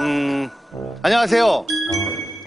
음, 안녕하세요.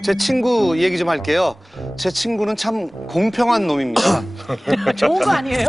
제 친구 얘기 좀 할게요. 제 친구는 참 공평한 놈입니다. 좋은 거 아니에요?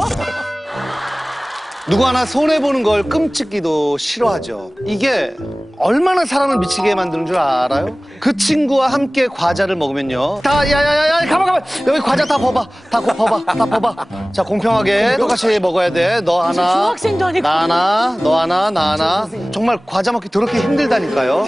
누구 하나 손해보는 걸 끔찍기도 싫어하죠. 이게 얼마나 사람을 미치게 만드는 줄 알아요? 그 친구와 함께 과자를 먹으면요. 다, 야 야 야 야, 가만, 가만. 여기 과자 다 퍼봐. 다 고- 퍼봐. 다 퍼봐. 자, 공평하게 똑같이 먹어야 돼. 너 하나. 중학생도 아니고. 나 하나, 너 하나, 나 하나. 정말 과자 먹기 더럽게 힘들다니까요.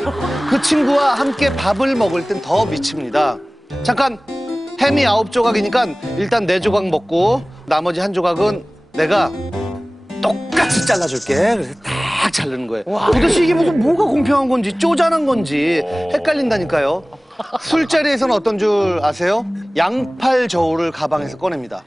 그 친구와 함께 밥을 먹을 땐 더 미칩니다. 잠깐, 햄이 아홉 조각이니까 일단 네 조각 먹고 나머지 한 조각은 내가 똑같이 잘라줄게. 그래서 딱 자르는 거예요. 도대체 이게 무슨 뭐가 공평한 건지 쪼잔한 건지 헷갈린다니까요. 술자리에서는 어떤 줄 아세요? 양팔 저울을 가방에서 꺼냅니다.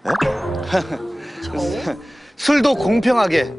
그래서 술도 공평하게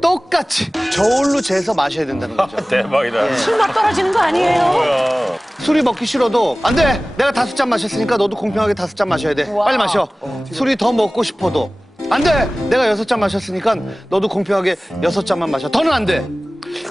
똑같이 저울로 재서 마셔야 된다는 거죠. 대박이다. 술맛 떨어지는 거 아니에요? 술이 먹기 싫어도 안 돼. 내가 다섯 잔 마셨으니까 너도 공평하게 다섯 잔 마셔야 돼. 빨리 마셔. 술이 더 먹고 싶어도 안 돼. 내가 여섯 잔 마셨으니까 너도 공평하게 여섯 잔만 마셔. 더는 안 돼.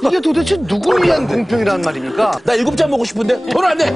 이게 도대체 누구를 위한 공평이라는 말입니까? 나 일곱 잔 먹고 싶은데 돈안 돼.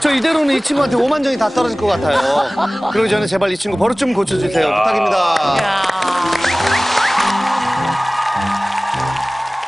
저 이대로는 이 친구한테 오만정이 다 떨어질 것 같아요. 그러기 전에 제발 이 친구 버릇 좀 고쳐주세요. 부탁입니다.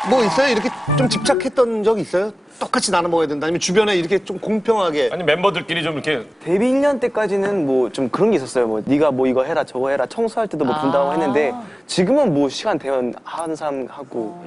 뭐 있어요? 이렇게 좀 집착했던 적 있어요? 똑같이 나눠 먹어야 된다. 아니면 주변에 이렇게 좀 공평하게. 아니 멤버들끼리 좀 이렇게 데뷔 1년 때까지는 뭐 좀 그런 게 있었어요. 뭐 네가 뭐 이거 해라 저거 해라 청소할 때도 뭐 분담하고 했는데 지금은 뭐 시간 되면 하는 사람 하고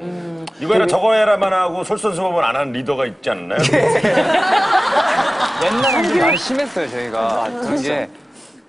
이거 해라 저거 해라만 하고 솔선수범을 안 하는 리더가 있지 않나요? 옛날에는 좀 많이 심했어요 저희가 그런 게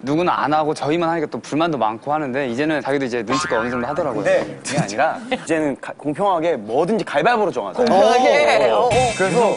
누구는 안 하고 저희만 하니까 또 불만도 많고 하는데 이제는 자기도 이제 눈치가 어느 정도 하더라고요 근데 그게 아니라 이제는 가- 공평하게 뭐든지 가위바위보로 정하자. 공평하게. 어, 어. 그래서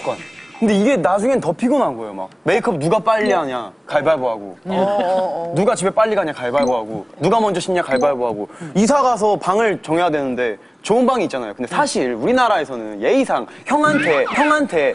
근데 이게 나중엔 더 피곤한 거예요. 막. 메이크업 누가 빨리 하냐? 가위바위보 하고 누가 집에 빨리 가냐? 가위바위보 하고. 누가 먼저 씻냐? 가위바위보 하고. 이사 가서 방을 정해야 되는데 좋은 방이 있잖아요. 근데 사실 우리나라에서는 예의상 형한테 형한테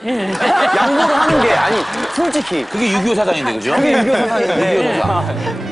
양보를 하는 게 아니 솔직히. 그게 6.25 사장인데 그죠? 그게 유교 사상인데.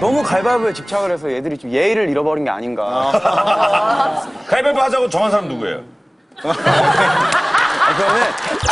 너무 가위바위보에 집착을 해서 얘들이 좀 예의를 잃어버린 게 아닌가. 가위바위보 하자고 정한 사람 누구예요?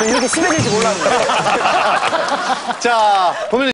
이렇게 심해질지 몰랐는데. 자, 보면